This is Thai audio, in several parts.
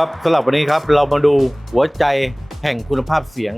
ครับสำหรับวันนี้ครับเรามาดูหัวใจแห่งคุณภาพเสียง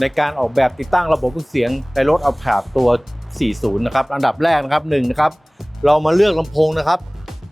ในการออกแบบติดตั้งระบบเครื่องเสียงในรถเอาผาดตัว 40 นะครับ อันดับแรกนะครับหนึ่งนะครับเรามาเลือกลำโพงนะครับ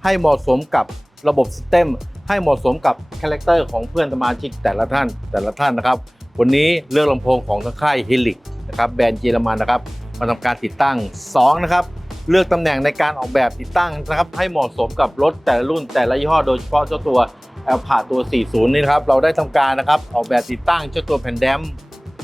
ให้เหมาะสมกับระบบซิสเต็มให้เหมาะสมกับคาแรคเตอร์ของเพื่อนสมาชิกแต่ละท่านแต่ละท่านนะครับ วันนี้เลือกลำโพงของทางค่ายฮิลิกนะครับแบรนด์เยอรมันนะครับมาทำการติดตั้งสองนะครับ เลือกตำแหน่งในการออกแบบติดตั้งนะครับให้เหมาะสมกับรถแต่ละรุ่นแต่ละยี่ห้อโดยเฉพาะเจ้าตัวแอลพาตัว 40 นี่นะครับเราได้ทำการนะครับออกแบบติดตั้งเจ้าตัวแผ่นแดม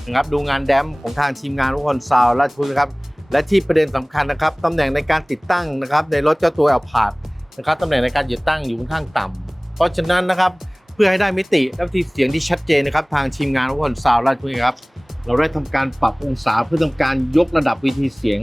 นะครับดูงานแดมของทางทีมงานทุกคนซาวและทุนครับและที่ประเด็นสำคัญนะครับตำแหน่งในการติดตั้งนะครับในรถเจ้าตัวแอลพาดนะครับตำแหน่งในการติดตั้งอยู่ค่อนข้างต่ำเพราะฉะนั้นนะครับเพื่อให้ได้มิติและที่เสียงที่ชัดเจนนะครับทางทีมงานทุกคนซาวและทุกครับเราได้ทำการปรับองศาเพื่อทำการยกระดับวิธีเสียง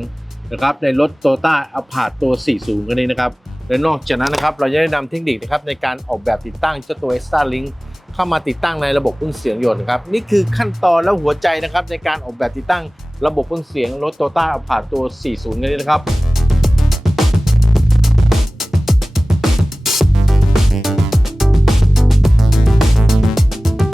นะครับในรถโตต้าอัลพาดตัว 40 กันนี้นะครับ และนอกจากนั้นนะครับเราจะได้นำเทคนิคนะครับในการออกแบบติดตั้งเจ้าตัว Extra Link เข้ามาติดตั้งในระบบเครื่องเสียงยนต์นะครับนี่คือขั้นตอนและหัวใจนะครับในการออกแบบติดตั้งระบบเครื่องเสียงรถโตต้าอัลพาตัว 40 กันนี้นะครับ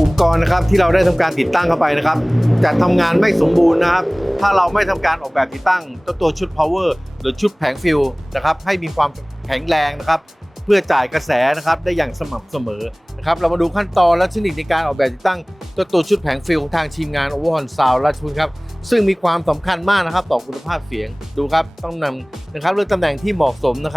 อุปกรณ์นะครับที่เราได้ทำการติดตั้งเข้าไปนะครับ จะทำงานไม่สมบูรณ์นะครับ ถ้าเราไม่ทำการออกแบบติดตั้งตัวตัวชุด power หรือชุดแผงฟิลนะครับให้มีความแข็งแรงนะครับเพื่อจ่ายกระแสนะครับได้อย่างสม่ำเสมอนะครับเรามาดูขั้นตอนและเทคนิคในการออกแบบติดตั้งตัวตัวชุดแผงฟิลของทางทีมงาน Overhaul Sound และชุนครับซึ่งมีความสำคัญมากนะครับต่อคุณภาพเสียงดูครับต้องนำนะครับเลือกตำแหน่งที่เหมาะสมนะค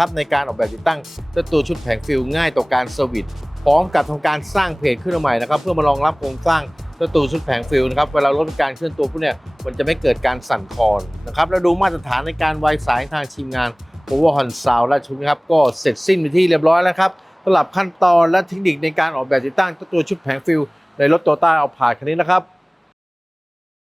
รับในการออกแบบติดตั้งตัวตัวชุดแผงฟิลง่ายต่อการเซอร์วิส พร้อมกับทำการสร้างเพจขึ้นมาใหม่นะครับเพื่อมารองรับโครงสร้างตัวตูชุดแผงฟิลนะครับเวลารถการเคลื่อนตัวพวกเนี้ยมันจะไม่เกิดการสั่นคลอนนะครับแล้วดูมาตรฐานในการไวสายทางทีมงาน p o w e r h o n Sound และชุดนะครับก็เสร็จสิ้นไปที่เรียบร้อยแล้วครับสำหรับขั้นตอนและเทคนิคในการออกแบบติดตั้งตัวชุดแผงฟิลในรถโตต้าเอาผ่านคันนี้นะครับ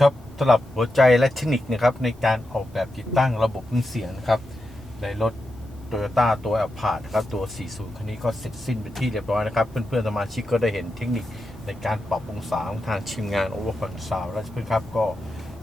ครับสำหรับหัวใจและเทคนิคนะครับในการออกแบบติดตั้งระบบเครื่องเสียงนะครับในรถ โตโยต้าตัวแอลพาดนะครับ ตัว 40 คันนี้ก็เสร็จสิ้นเป็นที่เรียบร้อยนะครับ เพื่อนๆสมาชิกก็ได้เห็นเทคนิคในการปรับองศาของทางทีมงานโอเวอร์คอนซาวและเพื่อนครับก็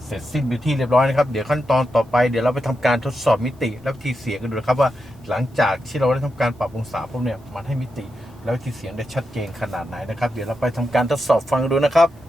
เสร็จสิ้นเป็นที่เรียบร้อยนะครับ เดี๋ยวขั้นตอนต่อไปเดี๋ยวเราไปทำการทดสอบมิติและวิธีเสียงกันดูนะครับว่าหลังจากที่เราได้ทำการปรับองศาพวกเนี่ยมันให้มิติ แล้ววิธีเสียงได้ชัดเจนขนาดไหนนะครับ เดี๋ยวเราไปทำการทดสอบฟังดูนะครับ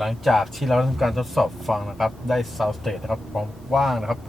หลังจากที่เราทำการทดสอบฟังนะครับ ได้ซาวสเตทนะครับความว้างนะครับ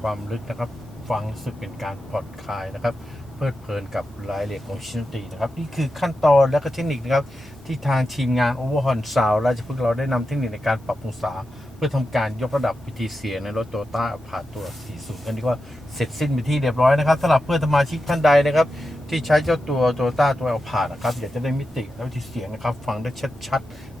ความลึกนะครับ ฟังรู้สึกเป็นการผ่อนคลายนะครับ เพลิดเพลินกับรายละเอียดของชิ้นดนตรีนะครับ นี่คือขั้นตอนและก็เทคนิคนะครับ ที่ทางทีมงาน Overhaul Sound และจะพึ่งเราได้นำเทคนิคในการปรับองศาเพื่อทำการยกระดับวิธีเสียงในรถโตต้าผ่าตัว 40กันนี้ก็เสร็จสิ้นไปที่เรียบร้อยนะครับสำหรับเพื่อนสมาชิกท่านใดนะครับ ที่ใช้เจ้าตัวโตโยต้าตัวเอาผ่านนะครับ อยากจะได้มิติและวิธีเสียงนะครับ ฟังได้ชัดๆ ไ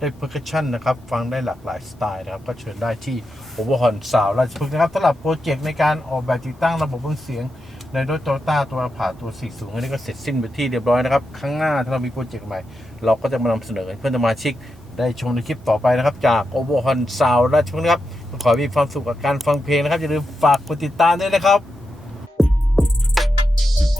ด้เพอร์คัชชันนะครับ ฟังได้หลากหลายสไตล์นะครับ ก็เชิญได้ที่ Overhaul Sound ราชพฤกษ์นะครับสำหรับโปรเจกต์ในการออกแบบติดตั้งระบบเครื่องเสียง ในรถโตโยต้าตัวผ่าดตัว40อันนี้ก็เสร็จสิ้นไปที่เรียบร้อยนะครับครั้งหน้าถ้าเรามีโปรเจกต์ใหม่ เราก็จะมานำเสนอเพื่อนสมาชิกได้ชมในคลิปต่อไปนะครับ จากโอโบฮอนซาวราชพฤกษ์นะครับขอให้มีความสุขกับการฟังเพลงนะครับอย่าลืมฝากกดติดตามด้วยนะครับ